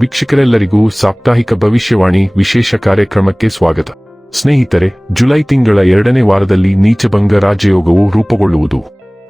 ವೀಕ್ಷಕರೆಲ್ಲರಿಗೂ ಸಾಪ್ತಾಹಿಕ ಭವಿಷ್ಯವಾಣಿ ವಿಶೇಷ ಕಾರ್ಯಕ್ರಮಕ್ಕೆ ಸ್ವಾಗತ. ಸ್ನೇಹಿತರೆ, ಜುಲೈ ತಿಂಗಳ ಎರಡನೇ ವಾರದಲ್ಲಿ ನೀಚಭಂಗ ರಾಜಯೋಗವು ರೂಪುಗೊಳ್ಳುವುದು.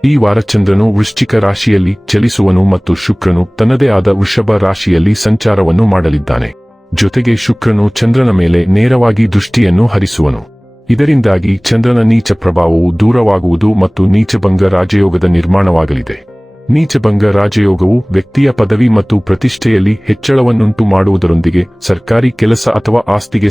ಈ ವಾರ ಚಂದ್ರನು ವೃಶ್ಚಿಕ ರಾಶಿಯಲ್ಲಿ ಚಲಿಸುವನು ಮತ್ತು ಶುಕ್ರನು ತನ್ನದೇ ಆದ ವೃಷಭ ರಾಶಿಯಲ್ಲಿ ಸಂಚಾರವನ್ನು ಮಾಡಲಿದ್ದಾನೆ. ಜೊತೆಗೆ ಶುಕ್ರನು ಚಂದ್ರನ ಮೇಲೆ ನೇರವಾಗಿ ದೃಷ್ಟಿಯನ್ನು ಹರಿಸುವನು. ಇದರಿಂದಾಗಿ ಚಂದ್ರನ ನೀಚ ಪ್ರಭಾವವು ದೂರವಾಗುವುದು ಮತ್ತು ನೀಚಭಂಗ ರಾಜಯೋಗದ ನಿರ್ಮಾಣವಾಗಲಿದೆ. ನೀಚಭಂಗ ರಾಜಯೋಗವು ವ್ಯಕ್ತಿಯ ಪದವಿ ಮತ್ತು ಪ್ರತಿಷ್ಠೆಯಲ್ಲಿ ಹೆಚ್ಚಳವನ್ನುಂಟು ಮಾಡುವುದರೊಂದಿಗೆ ಸರ್ಕಾರಿ ಕೆಲಸ ಅಥವಾ ಆಸ್ತಿಗೆ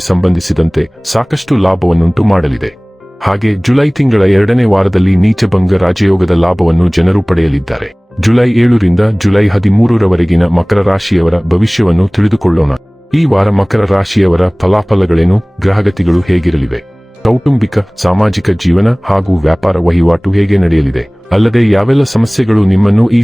ಸಂಬಂಧಿಸಿದಂತೆ ಸಾಕಷ್ಟು ಲಾಭವನ್ನುಂಟು ಮಾಡಲಿದೆ. ಹಾಗೆ ಜುಲೈ ತಿಂಗಳ ಎರಡನೇ ವಾರದಲ್ಲಿ ನೀಚಭಂಗ ರಾಜಯೋಗದ ಲಾಭವನ್ನು ಜನರು ಪಡೆಯಲಿದ್ದಾರೆ. ಜುಲೈ ಏಳರಿಂದ ಜುಲೈ ಹದಿಮೂರರವರೆಗಿನ ಮಕರ ರಾಶಿಯವರ ಭವಿಷ್ಯವನ್ನು ತಿಳಿದುಕೊಳ್ಳೋಣ. ಈ ವಾರ ಮಕರ ರಾಶಿಯವರ ಫಲಾಫಲಗಳೇನು, ಗ್ರಹಗತಿಗಳು ಹೇಗಿರಲಿವೆ? ಕೌಟುಂಬಿಕ, ಸಾಮಾಜಿಕ ಜೀವನ ಹಾಗೂ ವ್ಯಾಪಾರ ವಹಿವಾಟು ಹೇಗೆ ನಡೆಯಲಿದೆ? ಅಲ್ಲದೆ ಯಾವೆಲ್ಲ ಸಮಸ್ಯೆಗಳು ನಿಮ್ಮನ್ನು ಈ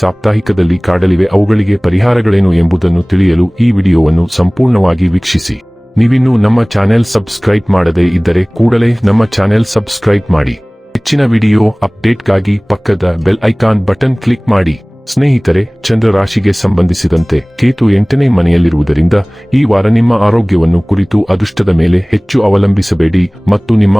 ಸಾಪ್ತಾಹಿಕದಲ್ಲಿ ಕಾಡಲಿವೆ ಅವುಗಳಿಗೆ ಪರಿಹಾರಗಳೇನು ಎಂಬುದನ್ನು ತಿಳಿಯಲು ಈ ವಿಡಿಯೋವನ್ನು ಸಂಪೂರ್ಣವಾಗಿ ವೀಕ್ಷಿಸಿ. ನೀವಿನ್ನೂ ನಮ್ಮ ಚಾನೆಲ್ ಸಬ್ಸ್ಕ್ರೈಬ್ ಮಾಡದೇ ಇದ್ದರೆ ಕೂಡಲೇ ನಮ್ಮ ಚಾನೆಲ್ ಸಬ್ಸ್ಕ್ರೈಬ್ ಮಾಡಿ. ಹೆಚ್ಚಿನ ವಿಡಿಯೋ ಅಪ್ಡೇಟ್ಗಾಗಿ ಪಕ್ಕದ ಬೆಲ್ ಐಕಾನ್ ಬಟನ್ ಕ್ಲಿಕ್ ಮಾಡಿ. ಸ್ನೇಹಿತರೆ ಚಂದ್ರ ರಾಶಿಗೆ ಸಂಬಂಧಿಸಿದಂತೆ ಕೇತು ಎಂಟನೇ ಮನೆಯಲ್ಲಿರುವುದರಿಂದ ಈ ವಾರ ನಿಮ್ಮ ಆರೋಗ್ಯವನ್ನು ಕುರಿತು ಅದೃಷ್ಟದ ಮೇಲೆ ಹೆಚ್ಚು ಅವಲಂಬಿಸಬೇಡಿ ಮತ್ತು ನಿಮ್ಮ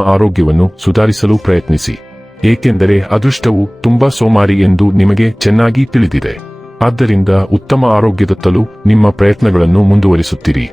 ಆರೋಗ್ಯವನ್ನು ಸುಧಾರಿಸಲು ಪ್ರಯತ್ನಿಸಿ. ಏಕೆಂದರೆ ಅದೃಷ್ಟವು ತುಂಬಾ ಸೋಮಾರಿ ಎಂದು ನಿಮಗೆ ಚೆನ್ನಾಗಿ ತಿಳಿದಿದೆ. ಆದ್ದರಿಂದ ಉತ್ತಮ ಆರೋಗ್ಯದತ್ತಲೂ ನಿಮ್ಮ ಪ್ರಯತ್ನಗಳನ್ನು ಮುಂದುವರಿಸುತ್ತೀರಿ.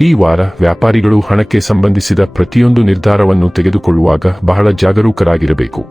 ಈ ವಾರ ವ್ಯಾಪಾರಿಗಳು ಹಣಕ್ಕೆ ಸಂಬಂಧಿಸಿದ ಪ್ರತಿಯೊಂದು ನಿರ್ಧಾರವನ್ನು ತೆಗೆದುಕೊಳ್ಳುವಾಗ ಬಹಳ ಜಾಗರೂಕರಾಗಿರಬೇಕು.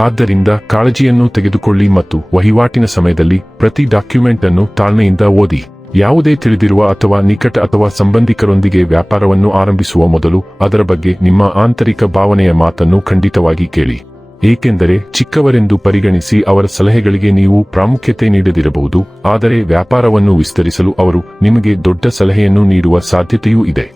ಆದ್ದರಿಂದ ಕಾಳಜಿಯನ್ನು ತೆಗೆದುಕೊಳ್ಳಿ ಮತ್ತು ವಹಿವಾಟಿನ ಸಮಯದಲ್ಲಿ ಪ್ರತಿ ಡಾಕ್ಯುಮೆಂಟ್ ಅನ್ನು ತಾಳ್ಮೆಯಿಂದ ಓದಿ. ಯಾವುದೇ ತಿಳಿದಿರುವ ಅಥವಾ ನಿಕಟ ಅಥವಾ ಸಂಬಂಧಿಕರೊಂದಿಗೆ ವ್ಯಾಪಾರವನ್ನು ಆರಂಭಿಸುವ ಮೊದಲು ಅದರ ಬಗ್ಗೆ ನಿಮ್ಮ ಆಂತರಿಕ ಭಾವನೆಯ ಮಾತನ್ನು ಖಂಡಿತವಾಗಿ ಕೇಳಿ. ಏಕೆಂದರೆ ಚಿಕ್ಕವರೆಂದು ಪರಿಗಣಿಸಿ ಅವರ ಸಲಹೆಗಳಿಗೆ ನೀವು ಪ್ರಾಮುಖ್ಯತೆ ನೀಡದಿರಬಹುದು, ಆದರೆ ವ್ಯಾಪಾರವನ್ನು ವಿಸ್ತರಿಸಲು ಅವರು ನಿಮಗೆ ದೊಡ್ಡ ಸಲಹೆಯನ್ನು ನೀಡುವ ಸಾಧ್ಯತೆಯೂ ಇದೆ.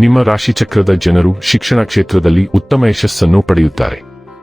ನಿಮ್ಮ ರಾಶಿಚಕ್ರದ ಜನರು ಶಿಕ್ಷಣ ಕ್ಷೇತ್ರದಲ್ಲಿ ಉತ್ತಮ ಯಶಸ್ಸನ್ನು ಪಡೆಯುತ್ತಾರೆ.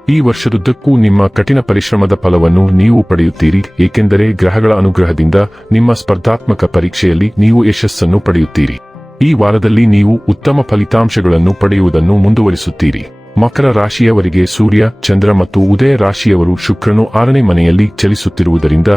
ಈ ವರ್ಷದುದ್ದಕ್ಕೂ ನಿಮ್ಮ ಕಠಿಣ ಪರಿಶ್ರಮದ ಫಲವನ್ನು ನೀವು ಪಡೆಯುತ್ತೀರಿ, ಏಕೆಂದರೆ ಗ್ರಹಗಳ ಅನುಗ್ರಹದಿಂದ ನಿಮ್ಮ ಸ್ಪರ್ಧಾತ್ಮಕ ಪರೀಕ್ಷೆಯಲ್ಲಿ ನೀವು ಯಶಸ್ಸನ್ನು ಪಡೆಯುತ್ತೀರಿ. ಈ ವಾರದಲ್ಲಿ ನೀವು ಉತ್ತಮ ಫಲಿತಾಂಶಗಳನ್ನು ಪಡೆಯುವುದನ್ನು ಮುಂದುವರಿಸುತ್ತೀರಿ. ಮಕರ ರಾಶಿಯವರಿಗೆ ಸೂರ್ಯ, ಚಂದ್ರ ಮತ್ತು ಉದಯ ರಾಶಿಯವರು ಶುಕ್ರನು ಆರನೇ ಮನೆಯಲ್ಲಿ ಚಲಿಸುತ್ತಿರುವುದರಿಂದ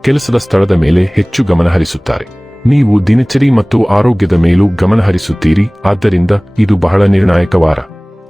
ಕೆಲಸದ ಸ್ಥಳದ ಮೇಲೆ ಹೆಚ್ಚು ಗಮನಹರಿಸುತ್ತಾರೆ ನೀವು ದಿನಚರಿ ಮತ್ತು ಆರೋಗ್ಯದ ಮೇಲೂ ಗಮನಹರಿಸುತ್ತೀರಿ ಆದ್ದರಿಂದ ಇದು ಬಹಳ ನಿರ್ಣಾಯಕ ವಾರ.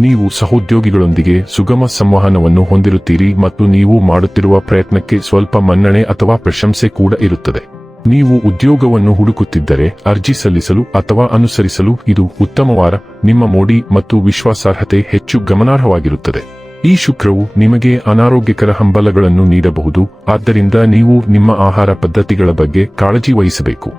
ನೀವು ಸಹೋದ್ಯೋಗಿಗಳೊಂದಿಗೆ ಸುಗಮ ಸಂವಹನವನ್ನು ಹೊಂದಿರುತ್ತೀರಿ ಮತ್ತು ನೀವು ಮಾಡುತ್ತಿರುವ ಪ್ರಯತ್ನಕ್ಕೆ ಸ್ವಲ್ಪ ಮನ್ನಣೆ ಅಥವಾ ಪ್ರಶಂಸೆ ಕೂಡ ಇರುತ್ತದೆ. ನೀವು ಉದ್ಯೋಗವನ್ನು ಹುಡುಕುತ್ತಿದ್ದರೆ ಅರ್ಜಿ ಸಲ್ಲಿಸಲು ಅಥವಾ ಅನುಸರಿಸಲು ಇದು ಉತ್ತಮವಾರ ನಿಮ್ಮ ಮೋಡಿ ಮತ್ತು ವಿಶ್ವಾಸಾರ್ಹತೆ ಹೆಚ್ಚು ಗಮನಾರ್ಹವಾಗಿರುತ್ತದೆ. ಈ ಶುಕ್ರವು ನಿಮಗೆ ಅನಾರೋಗ್ಯಕರ ಹಂಬಲಗಳನ್ನು ನೀಡಬಹುದು, ಆದ್ದರಿಂದ ನೀವು ನಿಮ್ಮ ಆಹಾರ ಪದ್ಧತಿಗಳ ಬಗ್ಗೆ ಕಾಳಜಿ ವಹಿಸಬೇಕು.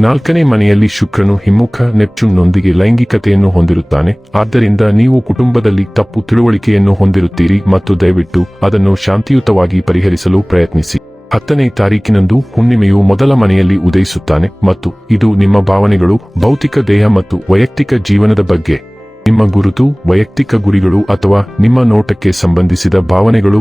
ನಾಲ್ಕನೇ ಮನೆಯಲ್ಲಿ ಶುಕ್ರನು ಹಿಮ್ಮುಖ ನೆಪ್ಚೂನ್ನೊಂದಿಗೆ ಲೈಂಗಿಕತೆಯನ್ನು ಹೊಂದಿರುತ್ತಾನೆ, ಆದ್ದರಿಂದ ನೀವು ಕುಟುಂಬದಲ್ಲಿ ತಪ್ಪು ತಿಳುವಳಿಕೆಯನ್ನು ಹೊಂದಿರುತ್ತೀರಿ ಮತ್ತು ದಯವಿಟ್ಟು ಅದನ್ನು ಶಾಂತಿಯುತವಾಗಿ ಪರಿಹರಿಸಲು ಪ್ರಯತ್ನಿಸಿ. ಹತ್ತನೇ ತಾರೀಕಿನಂದು ಹುಣ್ಣಿಮೆಯು ಮೊದಲ ಮನೆಯಲ್ಲಿ ಉದಯಿಸುತ್ತಾನೆ ಮತ್ತು ಇದು ನಿಮ್ಮ ಭಾವನೆಗಳು, ಭೌತಿಕ ದೇಹ ಮತ್ತು ವೈಯಕ್ತಿಕ ಜೀವನದ ಬಗ್ಗೆ. ನಿಮ್ಮ ಗುರುತು, ವೈಯಕ್ತಿಕ ಗುರಿಗಳು ಅಥವಾ ನಿಮ್ಮ ನೋಟಕ್ಕೆ ಸಂಬಂಧಿಸಿದ ಭಾವನೆಗಳು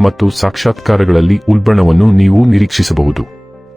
ಮತ್ತು ಸಾಕ್ಷಾತ್ಕಾರಗಳಲ್ಲಿ ಉಲ್ಬಣವನ್ನು ನೀವು ನಿರೀಕ್ಷಿಸಬಹುದು.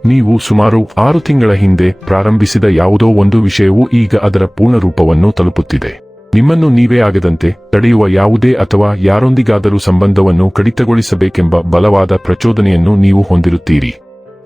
ನೀವು ಸುಮಾರು ಆರು ತಿಂಗಳ ಹಿಂದೆ ಪ್ರಾರಂಭಿಸಿದ ಯಾವುದೋ ಒಂದು ವಿಷಯವು ಈಗ ಅದರ ಪೂರ್ಣ ರೂಪವನ್ನು ತಲುಪುತ್ತಿದೆ. ನಿಮ್ಮನ್ನು ನೀವೇ ಆಗದಂತೆ ತಡೆಯುವ ಯಾವುದೇ ಅಥವಾ ಯಾರೊಂದಿಗಾದರೂ ಸಂಬಂಧವನ್ನು ಕಡಿತಗೊಳಿಸಬೇಕೆಂಬ ಬಲವಾದ ಪ್ರಚೋದನೆಯನ್ನು ನೀವು ಹೊಂದಿರುತ್ತೀರಿ.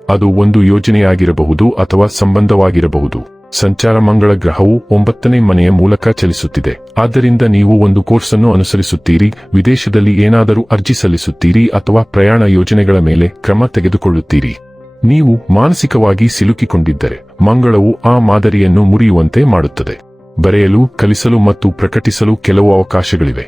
ಅದು ಒಂದು ಯೋಜನೆಯಾಗಿರಬಹುದು ಅಥವಾ ಸಂಬಂಧವಾಗಿರಬಹುದು. ಸಂಚಾರ ಮಂಗಳ ಗ್ರಹವು ಒಂಬತ್ತನೇ ಮನೆಯ ಮೂಲಕ ಚಲಿಸುತ್ತಿದೆ. ಆದ್ದರಿಂದ ನೀವು ಒಂದು ಕೋರ್ಸ್ ಅನ್ನು ಅನುಸರಿಸುತ್ತೀರಿ, ವಿದೇಶದಲ್ಲಿ ಏನಾದರೂ ಅರ್ಜಿ ಸಲ್ಲಿಸುತ್ತೀರಿ ಅಥವಾ ಪ್ರಯಾಣ ಯೋಜನೆಗಳ ಮೇಲೆ ಕ್ರಮ ತೆಗೆದುಕೊಳ್ಳುತ್ತೀರಿ. ನೀವು ಮಾನಸಿಕವಾಗಿ ಸಿಲುಕಿಕೊಂಡಿದ್ದರೆ, ಮಂಗಳವು ಆ ಮಾದರಿಯನ್ನು ಮುರಿಯುವಂತೆ ಮಾಡುತ್ತದೆ. ಬರೆಯಲು, ಕಲಿಸಲು ಮತ್ತು ಪ್ರಕಟಿಸಲು ಕೆಲವು ಅವಕಾಶಗಳಿವೆ.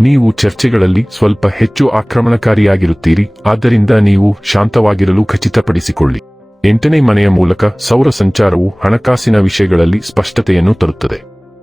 ನೀವು ಚರ್ಚೆಗಳಲ್ಲಿ ಸ್ವಲ್ಪ ಹೆಚ್ಚು ಆಕ್ರಮಣಕಾರಿಯಾಗಿರುತ್ತೀರಿ, ಆದ್ದರಿಂದ ನೀವು ಶಾಂತವಾಗಿರಲು ಖಚಿತಪಡಿಸಿಕೊಳ್ಳಿ. ಎಂಟನೇ ಮನೆಯ ಮೂಲಕ ಸೌರ ಸಂಚಾರವು ಹಣಕಾಸಿನ ವಿಷಯಗಳಲ್ಲಿ ಸ್ಪಷ್ಟತೆಯನ್ನು ತರುತ್ತದೆ.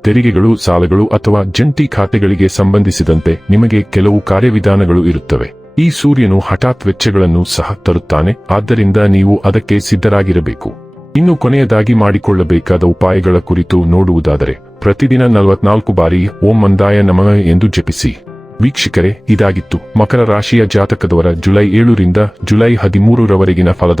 ತೆರಿಗೆಗಳು, ಸಾಲಗಳು ಅಥವಾ ಜಂಟಿ ಖಾತೆಗಳಿಗೆ ಸಂಬಂಧಿಸಿದಂತೆ ನಿಮಗೆ ಕೆಲವು ಕಾರ್ಯವಿಧಾನಗಳು ಇರುತ್ತವೆ. ಈ ಸೂರ್ಯನು ಹಠಾತ್ ವೆಚ್ಚಗಳನ್ನು ಸಹ ತರುತ್ತಾನೆ, ಆದ್ದರಿಂದ ನೀವು ಅದಕ್ಕೆ ಸಿದ್ಧರಾಗಿರಬೇಕು. ಇನ್ನು ಕೊನೆಯದಾಗಿ ಮಾಡಿಕೊಳ್ಳಬೇಕಾದ ಉಪಾಯಗಳ ಕುರಿತು ನೋಡುವುದಾದರೆ ಪ್ರತಿದಿನ ನಲವತ್ನಾಲ್ಕು ಬಾರಿ ಓಂ ಮಂದಾಯ ನಮಃ ಎಂದು ಜಪಿಸಿ. ವೀಕ್ಷಕರೇ, ಇದಾಗಿತ್ತು ಮಕರ ರಾಶಿಯ ಜಾತಕದವರ ಜುಲೈ ಏಳರಿಂದ ಜುಲೈ ಹದಿಮೂರರವರೆಗಿನ ಫಲದ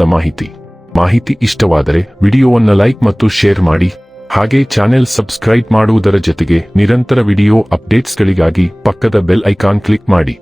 ಮಾಹಿತಿ. ಮಾಹಿತಿ ಇಷ್ಟವಾದರೆ ವಿಡಿಯೋವನ್ನು ಲೈಕ್ ಮತ್ತು ಶೇರ್ ಮಾಡಿ. ಹಾಗೆ ಚಾನೆಲ್ ಸಬ್ಸ್ಕ್ರೈಬ್ ಮಾಡುವುದರ ಜೊತೆಗೆ ನಿರಂತರ ವಿಡಿಯೋ ಅಪ್ಡೇಟ್ಸ್ಗಳಿಗಾಗಿ ಪಕ್ಕದ ಬೆಲ್ ಐಕಾನ್ ಕ್ಲಿಕ್ ಮಾಡಿ.